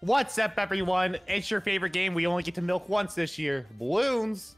What's up, everyone? It's your favorite game we only get to milk once this year, Bloons.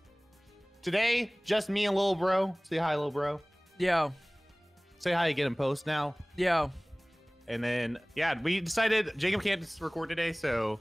Today, just me and little bro. Say hi, little bro. Yo, Say hi again in post now. yo. And then, yeah, we decided Jacob can't record today, so,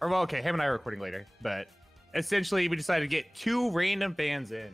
or well, okay, him and I are recording later. But essentially, we decided to get two random fans in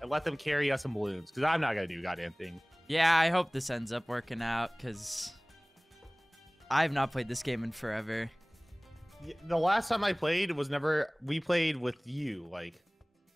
and let them carry us some balloons because I'm not gonna do a goddamn thing. Yeah, I hope this ends up working out because I've not played this game in forever. The last time I played was never. We played with you, like,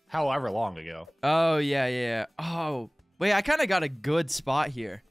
however long ago. Oh, yeah, yeah. Oh, wait, I kind of got a good spot here.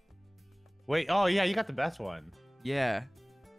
Wait, oh yeah, you got the best one. Yeah.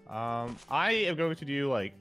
Um, I am going to do like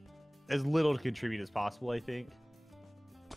as little to contribute as possible. I think,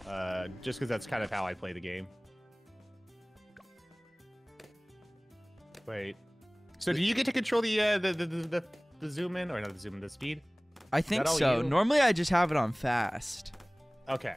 uh, just because that's kind of how I play the game. Wait, so do you get to control the uh, the, the, the the the zoom in or not the zoom in the speed? I think so. you? Normally, I just have it on fast. Okay,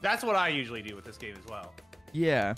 that's what I usually do with this game as well. Yeah.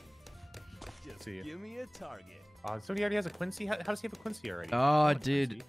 Let's see. Give me a target. Uh, somebody already has a Quincy. How, how does he have a Quincy already? Oh, I dude. Quincy.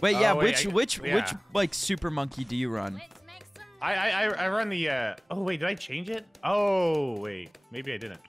Wait, Oh, yeah. wait, which I- which yeah. which like super monkey do you run? Let's make some I, I I I run the. uh Oh wait, did I change it? Oh wait, maybe I didn't.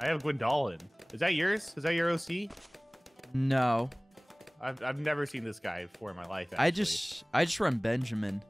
I have Gwendolin. Is that yours? Is that your OC? No, I've, I've never seen this guy before in my life. I just I just run Benjamin.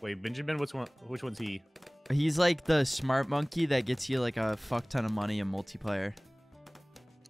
wait. Benjamin, which one? Which one's he? He's like the smart monkey that gets you like a fuck ton of money in multiplayer.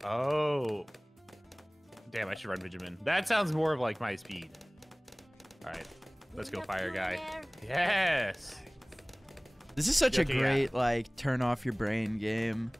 Oh, damn! I should run Benjamin. That sounds more of like my speed. All right, let's go, fire guy. Yes. This is such a Okay, yeah. great like turn off your brain game.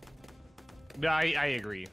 No, I I agree.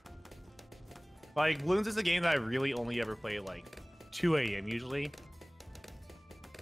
Like Bloons is a game that I really only ever play at like 2 a.m. usually.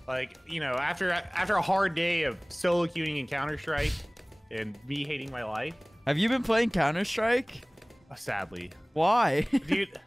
Like you know, after after a hard day of solo queuing in Counter Strike, and me hating my life, Have you been playing Counter Strike? uh, sadly, Why? dude.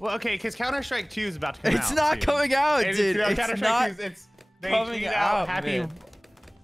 Well, okay, because Counter Strike 2 is about to come out. it's not soon. coming out, dude. no, It's Counter-Strike not. 2 's- it's they coming tweeted out, happy. man.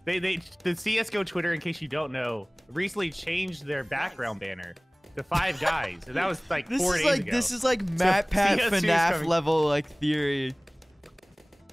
They they the CS:GO Twitter, in case you don't know, recently changed their background banner to five guys, and that was like This four is days like ago. this is like Matt Pat CS2 FNAF coming. level like theory.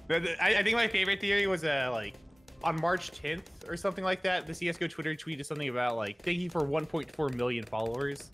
The- the- I, I think my favorite theory was uh like on March 10th or something like that. The CS:GO Twitter tweeted something about like thank you for 1.4 million followers,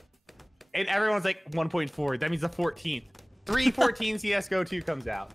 and everyone's like 1.4. That means the 14th. 314 CS:GO 2 comes out,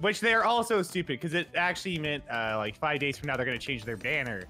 which they're also stupid because it actually meant uh like five days from now they're gonna change their banner,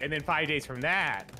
and then five days from that.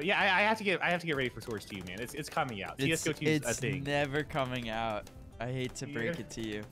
But yeah, I, I have to get I have to get ready for Source 2, man. It's it's coming out. It's, CS:GO 2 is a it's never coming out. I hate to break Yeah. it to you.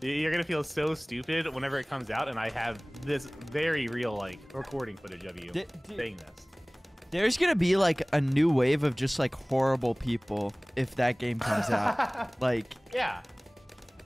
You're gonna feel so stupid whenever it comes out, and I have this very real like recording footage of you dude. saying this. There's gonna be like a new wave of just like horrible people if that game comes out. like Yeah,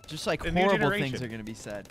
just like new horrible things are gonna be said.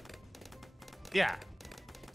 yeah.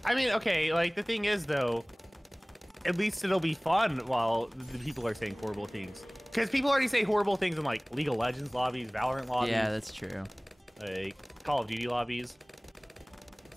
I mean, okay, like the thing is though, at least it'll be fun while the people are saying horrible things. Because people already say horrible things in like League of Legends lobbies, Valorant lobbies, Yeah, that's true. like Call of Duty lobbies.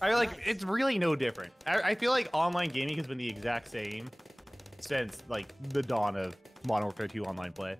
I like it's really no different. I, I feel like online gaming has been the exact same since like the dawn of Modern Warfare 2 online play.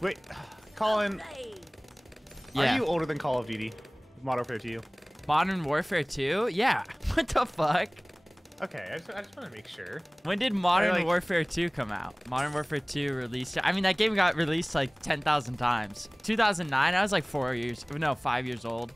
Wait, Colin, Blade. Yeah. are you older than Call of Duty? Modern Warfare 2? Modern Warfare 2? Yeah. What the fuck? Okay, I just, I just want to make sure. When did Modern like- Warfare 2 come out? Modern Warfare 2 released. I mean, that game got released like 10,000 times. 2009, I was like four years, no, five years old.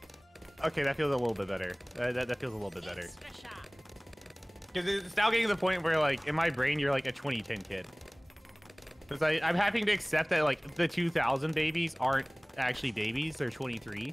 Okay, that feels a little bit better. Uh, that, that feels a little bit better. Extra shot. Because it's now getting to the point where, like, in my brain, you're like a 2010 kid. Because I'm having to accept that, like, the 2000 babies aren't actually babies; they're 23.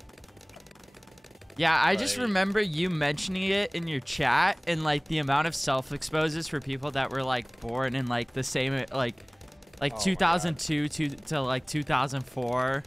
Yeah, I just remember you mentioning it in your chat and like the amount of self-exposes for people that were like born in like the same like like Oh 2002 to to like 2004.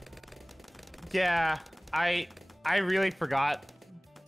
Yeah, I I really forgot.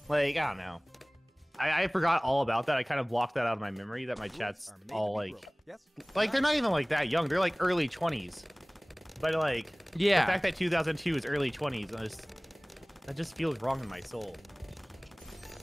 Like, I don't know. I, I forgot all about that. I kind of blocked that out of my memory. That my chat's Are made to all like. Yes. like they're not even like that young. They're like early 20s. But like, Yeah. the fact that 2002 is early 20s, I just, that just feels wrong in my soul.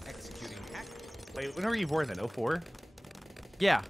Executing hack. Wait, when were you born then? 04? Yeah.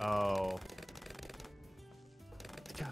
Oh. God.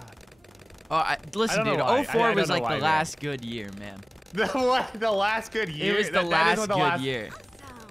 Oh, I, listen, don't dude. why. I- I 04 was like the though. last good year, man. The what? The last good year. It was the That- that is last what good the year.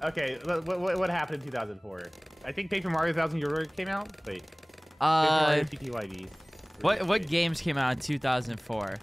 Okay, what, what, what happened in 2004? I think Paper Mario Thousand Year Door came out. Wait, Paper Uh, Mario TTYD. what what games came out in 2004?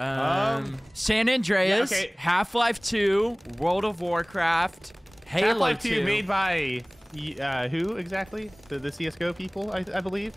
Um, Um, San Andreas, okay. Half-Life 2, World of Warcraft, Halo Half-Life 2. 2 made by uh, who exactly? The, the CS:GO people, I, I believe.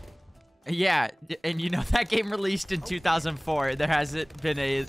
Yeah, and you know that game released in 2004. There hasn't been a,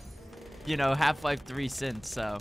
you know, Half-Life 3 since. So,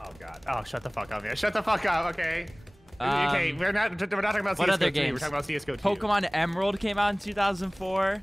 Oh God. Oh, shut the fuck up, man. Shut the fuck up. Okay. okay, Um, we're not we're not talking about what CS:GO other 3, We're talking about CS:GO 2. Pokemon Emerald came out in 2004.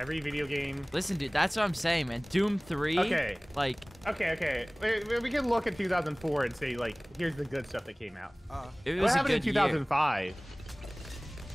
Wait. Every video game. Listen, dude, that's what I'm saying, man. Doom 3. Okay. Like, Okay, okay. We, we- we can look at 2004 and say like, here's the good stuff that came out. Uh, it What was a happened in good year. 2005?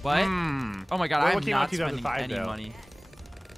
What? Hmm. Oh my god, What- I'm came out not in spending 2005 any though? money.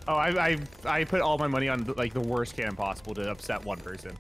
Oh, I, I I put all my money on like the worst cannon possible to upset one person.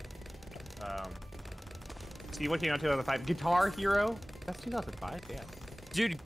Um, see what came out in 2005? Guitar Hero. That's 2005. Yeah. Dude,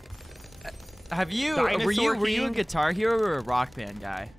have you were you Dinosaur were you a Guitar Hero or a Rock Band guy?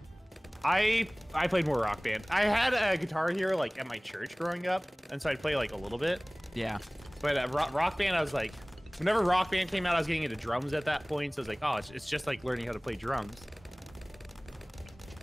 I I played more Rock Band. I had a Guitar Hero like at my church growing up, and so I'd play like a little bit. Yeah. But uh, rock, rock Band, I was like, whenever Rock Band came out, I was getting into drums at that point. So I was like, oh, it's, it's just like learning how to play drums.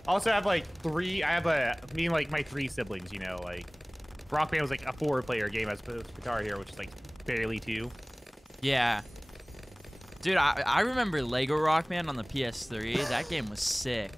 Also, I have like three. I have a me and like my three siblings. You know, like Rock Band was like a four-player game as opposed to Guitar Hero, which is like barely two. Yeah. Dude, I, I remember Lego Rock Band on the PS3. That game was sick.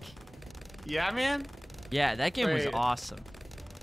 Yeah, man. Yeah, that game was Wait. awesome.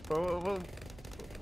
What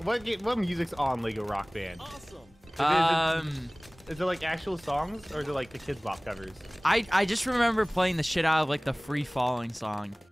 what, what, music's on Lego Rock Band? awesome. it- Um, Is it like actual songs or is it like the Kids Bop covers? I I just remember playing the shit out of like the Free Falling song.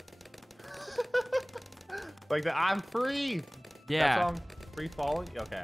Like the I'm free. That Yeah. song, free falling. Okay.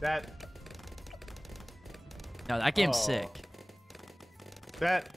That No, that game's Oh. sick. That.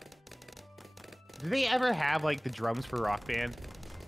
Did they ever have like the drums for Rock Band?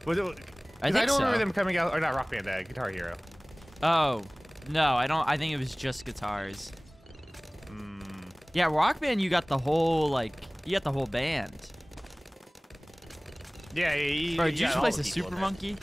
Was it? I I don't remember them coming out, or not Rock Band, uh, Guitar Hero. Oh, no, I don't. I think it was just guitars. Mm, Yeah, Rock Band, you got the whole like, you got the whole band. yeah, yeah, yeah. Bro, did you just all play the the people Super. Monkey?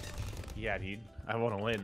Yeah, dude. I want to win.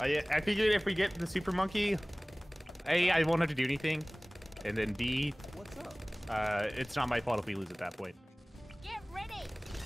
I, I figured if we get the Super Monkey, A, I won't have to do anything. And then B? Uh, it's not my fault if we lose at that point. Get ready.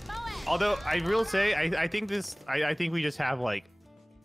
Mow. Although, I will say, I, I think this, I, I think we just have, like,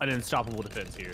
an unstoppable defense here.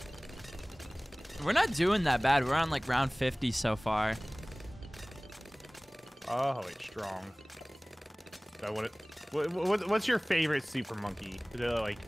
We're not doing that bad. We're on like round 50 so far. Oh, it's strong. I want it. What, what, what's your favorite Super Monkey? Is it, like,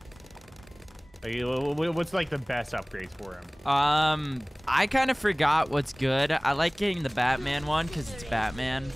like, wh- wh- what's like the best upgrades for him? Um, I kind of forgot what's good. I like getting the Batman one because it's Batman.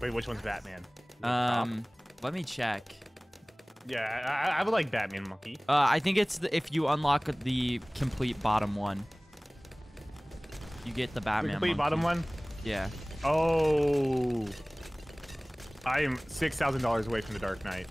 Wait, which one's Batman? Um, let me check. yeah, I, I would like Batman Monkey. Uh, I think it's the, if you unlock the complete bottom one. You get the The Batman. complete bottom one. Yeah. Oh, I am six thousand dollars away from the Dark Knight.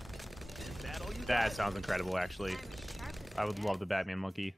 That all you That got? sounds incredible, actually. I would love the Batman Monkey.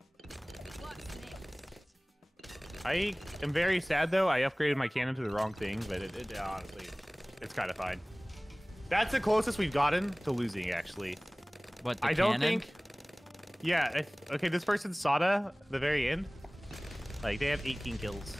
I am very sad though. I upgraded my cannon to the wrong thing, but it, it honestly, it's kind of fine. That's the closest we've gotten to losing, actually. What? The I don't think. Yeah. If, okay, this person's Sauda. The very end. Like they have 18 kills.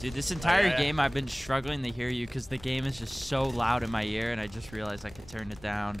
Dude, this entire yeah. game I've been struggling to hear you because the game is just so loud in my ear, and I just realized I could turn it down.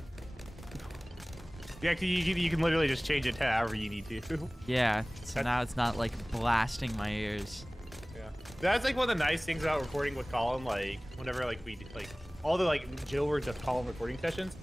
Yeah, 'cause you, can- you can literally just change it to however you need to. Yeah. So That- now it's not like blasting my ears. Yeah. That's like one of the nice things about recording with Colin. Like whenever like we like all the like Jill words of Colin recording sessions,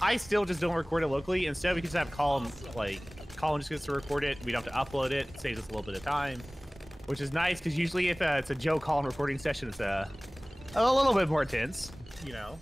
I still just don't record it locally. Instead, we can just have Colin like Colin just gets to record it. We don't have to upload it. It saves us a little bit of time, which is nice because usually if uh, it's a Jo Colin recording session, it's a a little bit more tense. You know,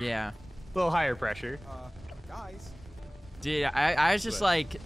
Yeah. a little higher pressure. Uh, guys. Dude, I, I was just like,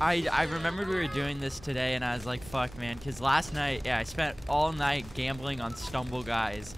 I, I remembered we were doing this today, and I was like, fuck, man. Because last night, yeah, I spent all night gambling on Stumble Guys.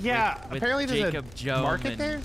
Yeah, with, with apparently there's Jacob a Joe market and, there.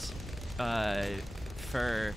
uh, Fur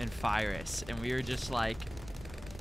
and Fyrus. And we were just like,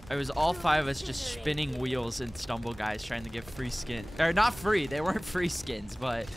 it was all five of us just spinning wheels in Stumble Guys trying to get free skin. Or not free, they weren't free skins, but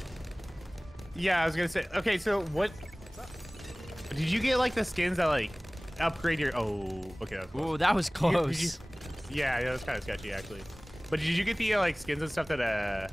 Yeah, I was gonna say. Okay, so what? did you get like the skins that like upgrade your? Oh, okay. Close. Ooh, that was Did you- close. did you- yeah, yeah, that's kind of sketchy actually. But did you get the uh, like skins and stuff that uh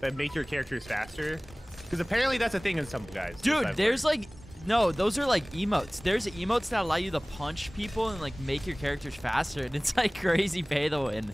that make your characters faster? Because apparently that's a thing in some guys. Dude, there's like no, those are like emotes. There's emotes that allow you to punch people and like make your characters faster, and it's like crazy pay to win.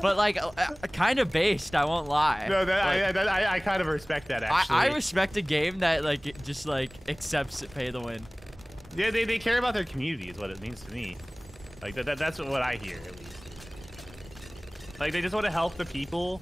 but like uh, uh, kind of based, I won't lie. no, that, I, that I, I kind of respect that I, actually. I respect a game that like just like accepts pay to win. Yeah, they, they care about their community is what it means to me. Like that, that that's what I hear at least. Like they just want to help the people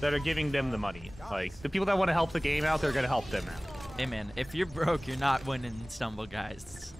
that are giving them the money. Like the people that want to help the game out, they're gonna help them out. Hey man, if you're broke, you're not winning Stumble Guys.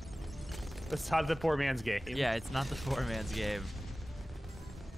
That's not the poor man's game. Yeah, it's not the poor man's game.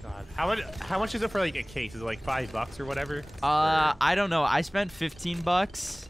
God. How much? How much is it for like a case? Is it like five bucks or whatever? Uh, Or- I don't know. I spent 15 bucks,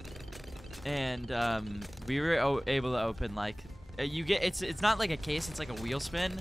and um, we were o- able to open like uh, you get. It's it's not like a case. It's like a wheel spin,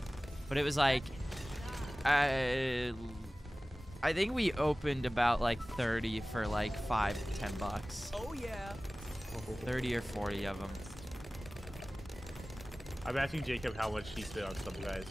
but it was like, uh, I think we opened about like 30 for like five to 10 bucks. Oh yeah. 30 or 40 of them. I'm asking Jacob how much he spent on Stumble Guys.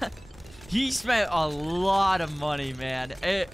he spent a lot of money, man. It.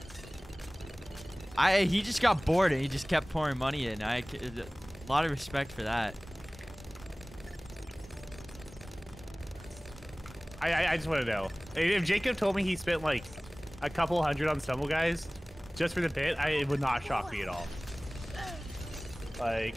I he just got bored and he just kept pouring money in. I c- a lot of respect for that. I, I I just want to know if Jacob told me he spent like a couple hundred on Stumble Guys just for the bit, I it would not shock me at all. Like,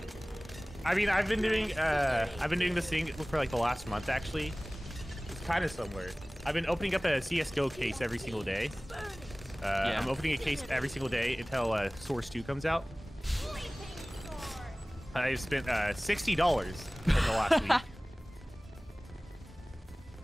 I mean, I've been doing uh I've been doing this thing for like the last month actually. It's kind of somewhere. I've been opening up a CS:GO case every single day. Uh, Yeah. I'm opening a case every single day until uh, Source 2 comes out. I've spent uh, sixty dollars in the last week.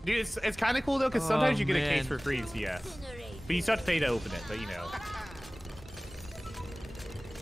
Dude, it's, it's kind of cool though, because sometimes Oh, you get a case for free in CS, but you still have to pay to open it. But you know,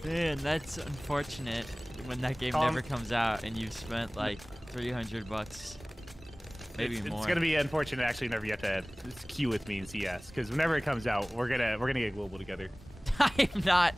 Man, that's unfortunate when that game Um, never comes out and you've spent like 300 bucks, maybe it's, more. it's gonna be unfortunate actually whenever you have to queue with me in CS, because whenever it comes out, we're gonna we're gonna get global together. I am not.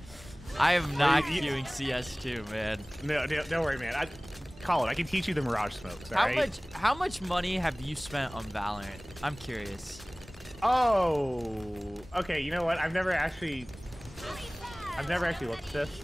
I am not you- queuing CS2, man. No, no don't worry, man. I, Colin, I can teach you the Mirage smokes. How alright? much? How much money have you spent on Valorant? I'm curious. Oh, okay. You know what? I've never actually, I've never actually looked at this.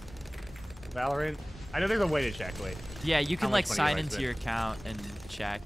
Valorant. I know there's a way to check. Wait. Yeah, you can like sign into your account and check.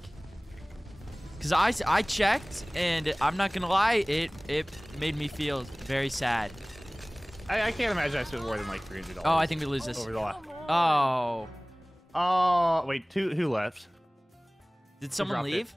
Cause I I checked and I'm not gonna lie, it it made me feel very sad. I, I can't imagine I spent more than like three hundred dollars. Oh, I think we lose this. over the last. Oh, Oh, wait. Two. Who left? did someone dropped it. leave?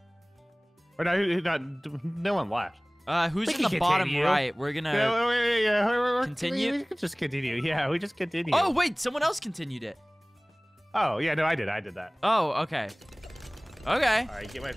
Or no? Not, no one left. Uh, who's We in the can bottom right? We're gonna. yeah, wait, wait, yeah, we're- we're- Continue? We, we just continue. Yeah, we just continue. Oh wait, someone else continued it. Oh yeah, no, I did. I did that. Oh, okay. Okay. All right, get my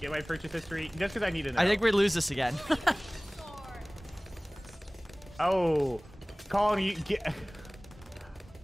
get my purchase history just because I need to know. I think we lose this again. Oh, Colin, you get.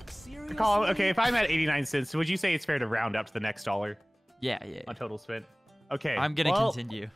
Seriously? Colin, okay, if I'm at 89 cents, would you say it's fair to round up to the next dollar yeah, yeah. on total spent? Okay. I'm gonna well, continue.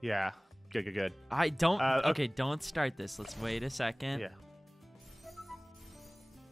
Yeah. Good, good, good. I don't. Uh, okay. okay. don't start this. Let's wait a second. Yeah.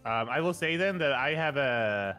Um, I will say then that I have uh,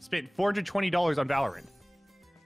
spent $420 on Valorant.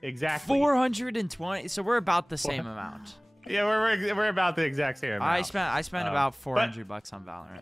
Exactly. 420. So we're about the same amount. Yeah, we're, we're, we're about the exact same amount. I spent I spent Um, about 400 bucks on Valorant.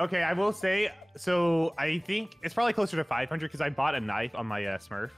Okay, I will say, so I think it's probably closer to 500 because I bought a knife on my uh, Smurf,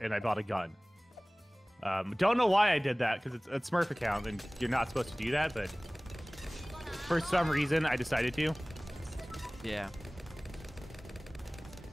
and I bought a gun. Um, don't know why I did that because it's a Smurf account and you're not supposed to do that, but for some reason I decided to. Yeah.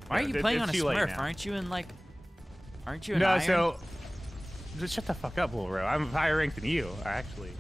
Why are you it- playing on a Smurf? Aren't you in like? Aren't you in No, Iron? so just shut the fuck up, little bro. I'm higher ranked than you, actually.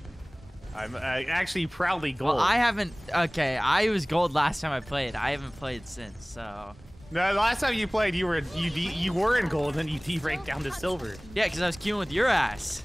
I'm uh, actually proudly gold. Well, I haven't. Okay, I was gold last time I played. I haven't played since. So No, the last time you played, you were you you were in gold, and then you de-ranked down to silver. yeah, because I was queuing with your ass.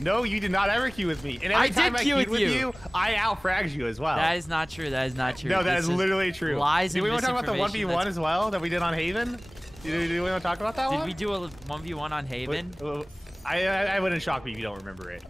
No, you did not ever queue with me. And every I did time I queue with with you. you, I outfragged you as well. That is not true. That is not true. no, that This is literally true. lies Do we want to talk about the one v one as well that we did on Haven? Do, do we want to talk about that Did one? Did we do a one v one on Haven? Wait, uh, I, I I wouldn't shock me if you don't remember it.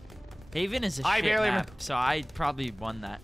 Haven is a I shit barely map, so I probably won that.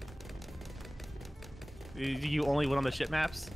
You only went on the shit maps.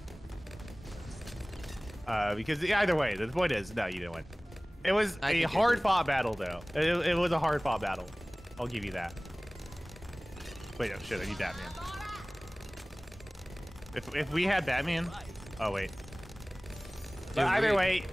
Uh, because either way, the point is, no, you didn't win. It was I a hard fought battle, though. It, it was a hard fought battle. I'll give you that. Wait, oh shit, I need Batman. If, if we had Batman, oh wait. Dude, either way,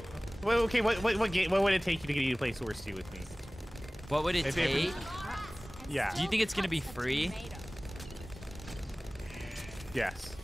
well, okay, what what what, game, what would it take you to get you to play Source 2 with me? What would it If- if- take? Yeah. Do you think it's gonna be free? Yes.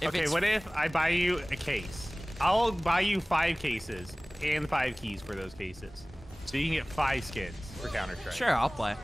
If okay, what if I buy you a case? I'll buy you five cases and five keys for those cases. So you can get five skins for Counter Strike. Sure, I'll play.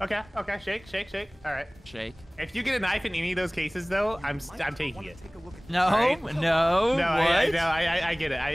Okay, okay, shake, shake, shake. All right. Shake. If you get a knife in any of those cases, though, I'm I'm taking Wanna it. Take a look at No, Right? no, No, what? I, I, no, I, I, I get it. I,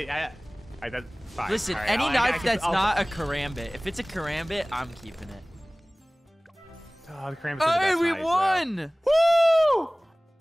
I, I that's fine. Listen, right, any I'll- knife can- that's I'll- not a karambit. If it's a karambit, I'm keeping it. Oh, the Krampus is the Hey, we knife, though. won! Woo!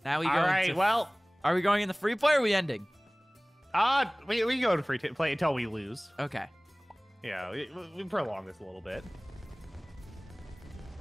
Now we go All right. Well, Are we going in the free play or are we ending? uh, we we go to free play until we lose. Okay. Yeah, we, we prolong this a little bit.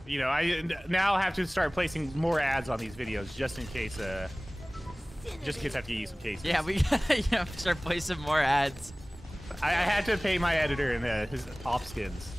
You know, I now have to start placing more ads on these videos just in case, uh, just in case I have to use some cases. Yeah, we yeah, start placing more ads. I, I had to pay my editor and uh, his op skins.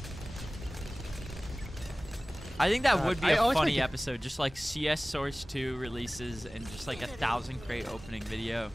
I think that God, would be I a funny think episode, just like CS Source 2 releases and just like a thousand crate opening video.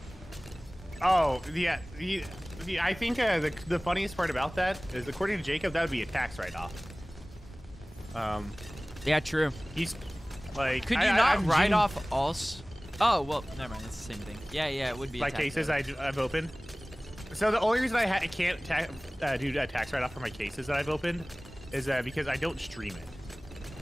Oh, yeah. The, the, I think uh, the, the funniest part about that is, according to Jacob, that would be a tax write-off. Um, Yeah, true. he's like. Could you I- not I'm write off all? Oh well, never mind. That's the same thing. Yeah, yeah, it would be. my cases. I, have opened? So the only reason I ha can't ta uh, do a tax write-off for my cases that I've opened is uh, because I don't stream it.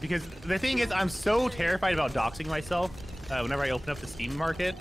Because the thing is, I'm so terrified about doxing myself uh, whenever I open up the Steam market,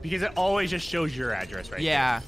because it always just shows your address right Yeah,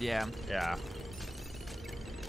yeah. Yeah.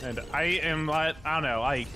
And I am, I don't know, like,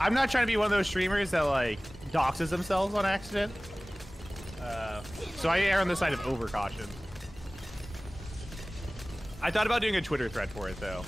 I'm not trying to be one of those streamers that, like, doxes themselves on accident. Uh, so I err on the side of overcaution. I thought about doing a Twitter thread for it, though.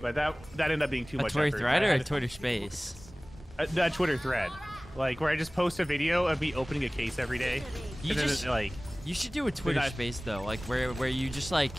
But that that ended up being too A much Twitter effort. thread or a Twitter space? a, a Twitter thread. Like, where I just post a video of me opening a case every day. You just- like, You should do a Twitter I- space though, like where where you just like,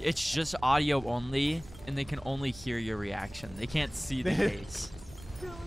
it's just audio only, and they can only hear your reaction. They can't see the face.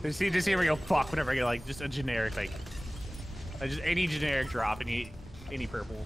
Just see, just hear me go fuck whenever I get like just a generic like, uh, just any generic drop, any any purple.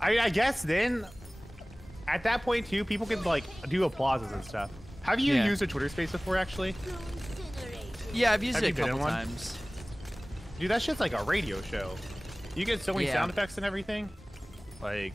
I mean, I guess then, at that point too, people could like do applauses and stuff. Have you Yeah. used a Twitter Space before, actually? Yeah, I've used Have it a couple times. Dude, that shit's like a radio show. You get so many Yeah. sound effects and everything. Like,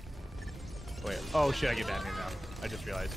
wait, oh shit, I get Batman now. I just realized.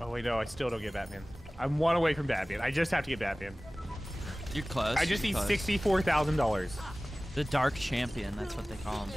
Oh wait, no, I still don't get Batman. I'm one away from Batman. I just have to get Batman. You're close. I just you're need close. sixty-four thousand dollars. The Dark Champion, that's what they call him.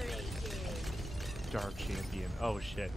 Dark champion. Oh shit.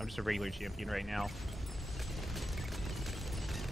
I'm just a regular champion right now.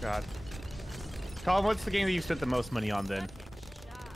God. Colin, what's the game that you spent the most money on then?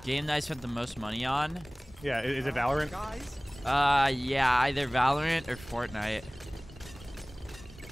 Game that I spent the most money on? Yeah, i- is it Valorant? guys. Uh, yeah, either Valorant or Fortnite.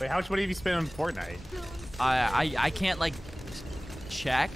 Wait, how much money have you spent on Fortnite? I I I can't like check,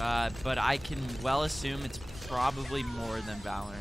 uh, but I can well assume it's probably more than Valorant.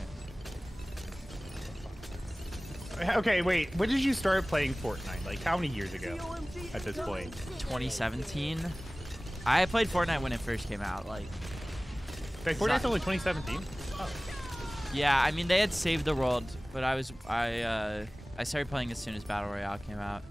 Okay, wait. When did you start playing Fortnite? Like, how many years ago? At this point. 2017. I played Fortnite when it first came out. Like, Wait, Fortnite's only 2017. yeah, I mean they had saved the world, but I was I uh I started playing as soon as Battle Royale came out.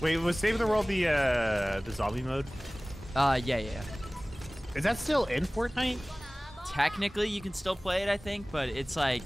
Wait, was Save the World the uh the zombie mode? Uh, yeah, yeah. yeah. Is that still in Fortnite? Technically, you can still play it, I think, but it's like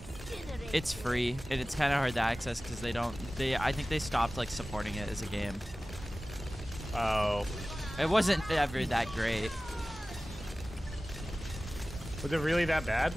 it's free and it's kind of hard to access because they don't they I think they stopped like supporting it as a game. Oh, It wasn't ever that great. was it really that bad,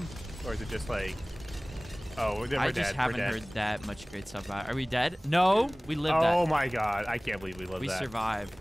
or is it just like? Oh, we're, we're I dead. just we're haven't dead. heard that much great stuff about. it. Are we dead? No, we lived Oh that. my god, I can't believe we lived We that. survived.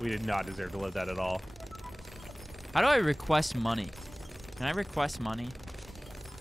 We did not deserve to live that at all. How do I request money? Can I request money?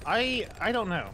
I I don't know.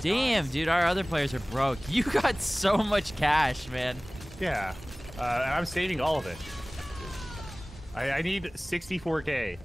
Damn, dude, our other players are broke. You got so much cash, man. Yeah, uh, and I'm saving all of it. I, I need 64k.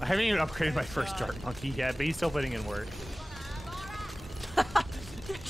I haven't even upgraded my first Dart Monkey yet, but he's still putting in work.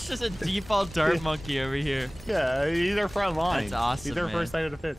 Just a default dart monkey over here. Yeah, he's our front line. That's awesome, He's our man. first line of defense.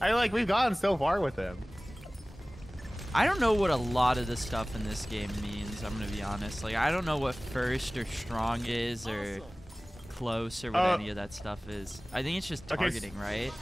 I like we've gotten so far with him. I don't know what a lot of the stuff in this game means. I'm gonna be honest. Like I don't know what first or strong is or close or what Uh, any of that stuff is. I think it's just okay, targeting, right?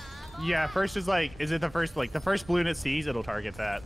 Yeah, first is like, is it the first like the first balloon it sees? It'll target that.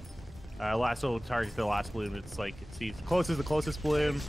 Uh, last will target the last balloon. It's like it sees close is the closest balloon.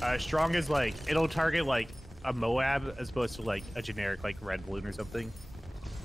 Uh, strong is like it'll target like a Moab as opposed to like a generic like red balloon or something.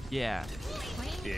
Yeah. Yeah.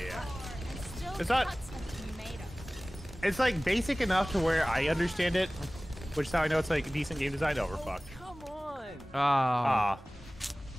And It's not- cuts a tomato. It's like basic enough to where I understand it, which is how I know it's like decent game design. Oh, we're fucked. Come on. Oh. Ah.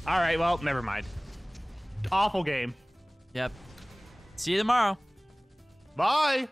All right. Well, never mind. Awful game. Yep. See you tomorrow. Bye.